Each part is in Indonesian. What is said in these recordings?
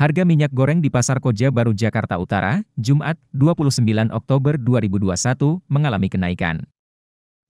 Harga minyak goreng di Pasar Koja Baru Jakarta Utara, Jumat, 29 Oktober 2021, mengalami kenaikan.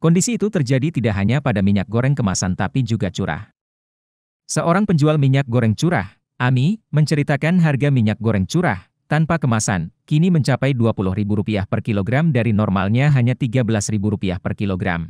Kondisi itu terjadi tidak hanya pada minyak goreng kemasan tapi juga curah. Seorang penjual minyak goreng curah, Ami, menceritakan harga minyak goreng curah, tanpa kemasan, kini mencapai Rp20.000 per kilogram dari normalnya hanya Rp13.000 per kilogram.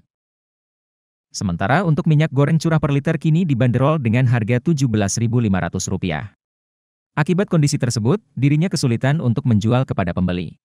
Sementara untuk minyak goreng curah per liter kini dibanderol dengan harga Rp17.500. Akibat kondisi tersebut, dirinya kesulitan untuk menjual kepada pembeli.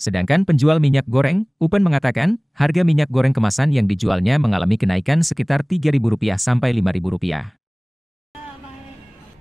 Sedangkan penjual minyak goreng, Upen mengatakan, harga minyak goreng kemasan yang dijualnya mengalami kenaikan sekitar Rp3.000 sampai Rp5.000.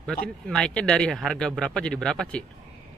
Berarti naiknya dari harga berapa jadi berapa, Ci?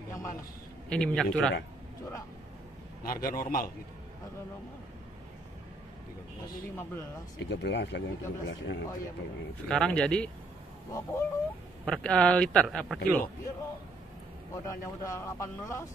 Yang mana? Ini minyak curah. Curah. Harga normal gitu. Harga normal. Lagi 15. 13 lagi yang 13. 13 nya. Oh, iya. Sekarang jadi 20 per eh, liter, eh, per kilo. kilo. Modalnya udah 18.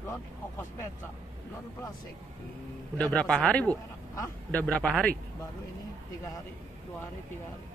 Belum ongkos beca. Belum plastik. Udah Ya, berapa hari, Bu? Hah? Udah berapa hari? Baru ini 3 hari, 2 hari, 3 hari.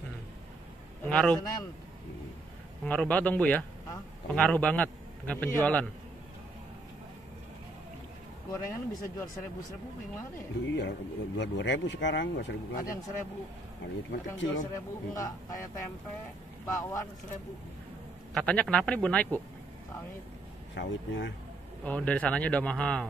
Hmm. Pengaruh. Pengaruh banget dong, Bu ya? Hah? Pengaruh banget dengan Iya. Gorengan bisa jual seribu-seribu gimana ya? Iya, dua dua ribu sekarang, nggak seribu Ada lagi. yang seribu, Harganya cuma ada yang kecil. jual seribu, Hmm. enggak kayak tempe, bakwan seribu, Katanya kenapa nih Bu naik, Bu? sawit. Sawitnya, Oh, dari sananya udah mahal.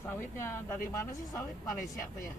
Sawitnya dari mana sih sawit? Malaysia tuh ya?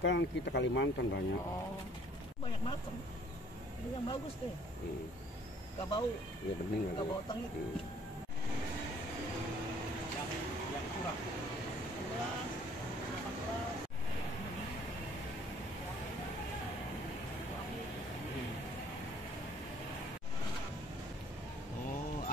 kan kita Kalimantan banyak. Oh, banyak macam. Ini yang bagus deh, Hmm. gak bau, Iya bening gak lagi. bau tengit. Hmm.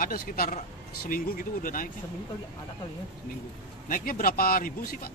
Ada sekitar seminggu gitu udah naiknya Seminggu kali ada kali ya. seminggu. Naiknya berapa ribu sih pak?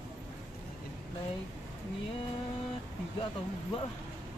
Naiknya tiga atau dua lah.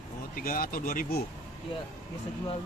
Oh, tiga atau dua ribu. Ya biasa jual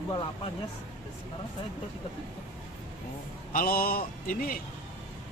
dua delapan ya. Sekarang saya jual tiga tiga. Oh, kalau ini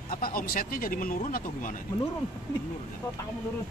apa omsetnya jadi menurun atau gimana? Ini? Menurun. Menurun. Ya? Total menurun.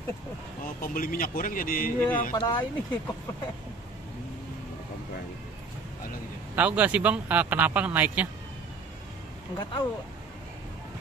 Oh, pembeli minyak goreng jadi ini Iya, ya? pada ini komplek. Tahu gak sih, Bang, eh, kenapa naiknya? Enggak tahu.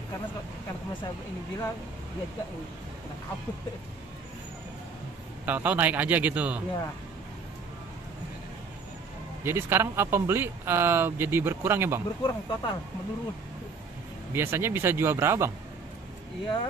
Karena karena kemarin saya ini bilang dia juga enggak tahu. Tahu-tahu naik aja gitu. Iya. Jadi sekarang eh, pembeli eh, jadi berkurang ya, Bang? Berkurang total, menurun. Biasanya bisa jual berapa, Bang? Iya,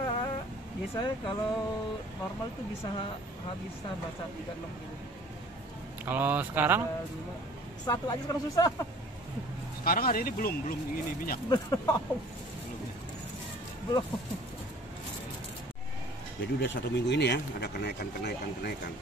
biasanya kalau normal itu bisa habis baca 36 gitu. Kalau sekarang. Satu aja sekarang susah. Sekarang hari ini belum belum ini minyak. Belum. Belum. ya? Belum. Jadi udah satu minggu ini ya, ada kenaikan, kenaikan, kenaikan.